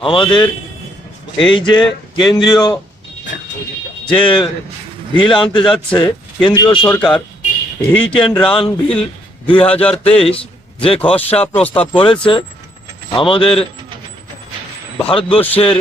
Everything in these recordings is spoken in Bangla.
আমাদের এই যে কেন্দ্রীয় যে বিল আনতে যাচ্ছে, কেন্দ্রীয় সরকার, হিট অ্যান্ড রান বিল দুই হাজার তেইশ যে খসড়া প্রস্তাব করেছে, আমাদের ভারতবর্ষের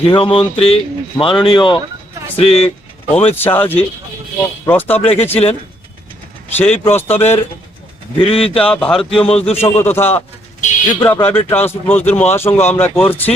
গৃহমন্ত্রী মাননীয় শ্রী অমিত শাহজি প্রস্তাব রেখেছিলেন। সেই প্রস্তাবের বিরোধিতা ভারতীয় মজদুর সংঘ তথা ত্রিপুরা প্রাইভেট ট্রান্সপোর্ট মজদুর মহাসংঘ আমরা করছি।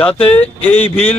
যাতে এই বিল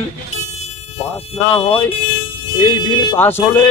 পাস না হয়, এই বিল পাস হলে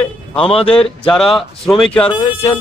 আমাদের যারা শ্রমিকরা রয়েছেন,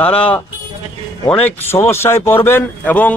তারা অনেক সমস্যায় পড়বেন এবং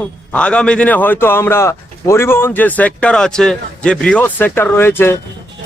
আগামী দিনে হয়তো আমরা পরিবহন যে সেক্টর আছে, যে বৃহৎ সেক্টর রয়েছে,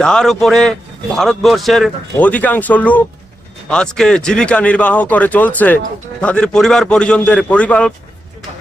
তার উপরে ভারতবর্ষের অধিকাংশ লোক আজকে জীবিকা নির্বাহ করে চলছে, তাদের পরিবার পরিজনদের পরিবার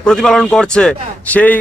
প্রতিপালন করছে, সেই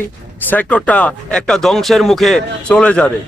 সেক্টরটা একটা ধ্বংসের মুখে চলে যাবে।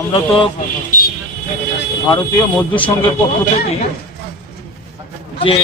আমরা তো ভারতীয় মজদুর সংঘের পক্ষ থেকে যে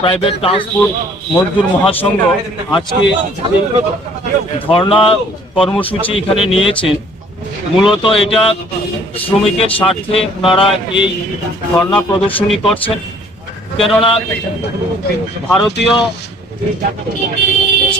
প্রাইভেট ট্রান্সপোর্ট মজদুর মহাসংঘ আজকে ধর্ণা কর্মসূচি এখানে নিয়েছেন, মূলত এটা শ্রমিকের স্বার্থে ওনারা এই ধর্ণা প্রদর্শনী করছেন। কেননা ভারতীয়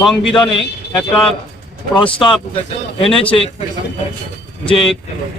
সংবিধানে একটা প্রস্তাব এনেছে যে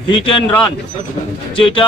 হিট অ্যান্ড রান যেটা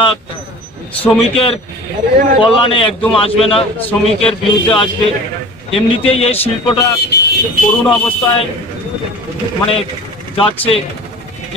শ্রমিকের কল্যাণে একদম আসবে না, শ্রমিকের বিরুদ্ধে আসবে। এমনিতেই এই শিল্পটা করুণ অবস্থায় মানে যাচ্ছে।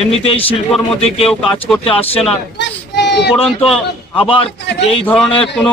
এমনিতেই শিল্পর মধ্যে কেউ কাজ করতে আসছে না। উপরন্ত আবার এই ধরনের কোনো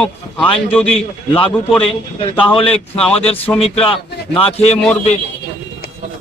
আইন যদি লাগু করে তাহলে আমাদের শ্রমিকরা না খেয়ে মরবে।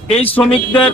এই শ্রমিকদের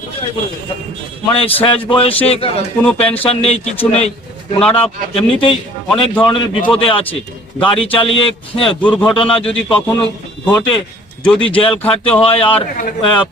মানে শেষ বয়সে কোনো পেনশন নেই কিছু নেই ওনারা এমনিতেই অনেক ধরনের বিপদে আছে। গাড়ি চালিয়ে হ্যাঁ, দুর্ঘটনা যদি কখনো ঘটে যদি জেল খাটতে হয় আর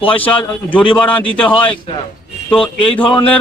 পয়সা জরিমানা দিতে হয় তো এই ধরনের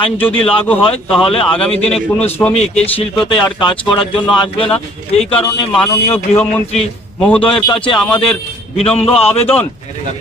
আইন যদি লাগু হয় তাহলে আগামী দিনে কোনো শ্রমিক এই শিল্পতে আর কাজ করার জন্য আসবে না। এই কারণে মাননীয় গৃহমন্ত্রী মহোদয়ের কাছে আমাদের বিনম্র আবেদন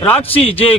রাখছি যে,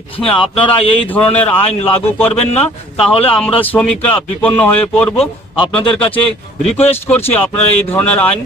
আপনারা এই ধরনের আইন লাগু করবেন না, তাহলে আমরা শ্রমিকরা বিপন্ন হয়ে পড়ব। আপনাদের কাছে রিকোয়েস্ট করছি আপনারা এই ধরনের আইন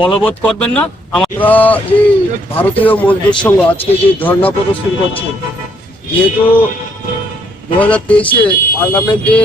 বলবৎ করবেন না। আমরা এই ভারতীয় মজদুর সংঘ আজকে যে ধর্ণা প্রদর্শন করছে, যেহেতু দু হাজার তেইশে পার্লামেন্টে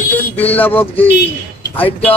ইডেন বিল নামক যে আইনটা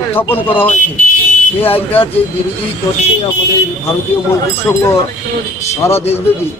উত্থাপন করা হয়েছে সেই আইনটা যে বিরোধী করছে আমাদের ভারতীয় মজদুর সংঘ সারা দেশব্যাপী,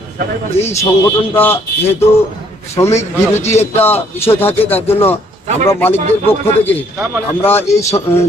এই সংগঠনটা যেহেতু শ্রমিক বিরোধী একটা বিষয় থাকে, তার জন্য আমরা মালিকদের পক্ষ থেকে আমরা এই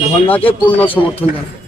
ধর্নাকে পূর্ণ সমর্থন জানাই।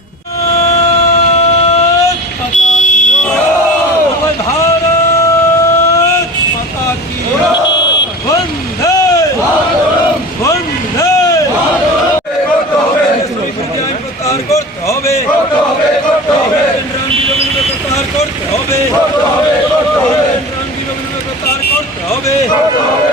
đi.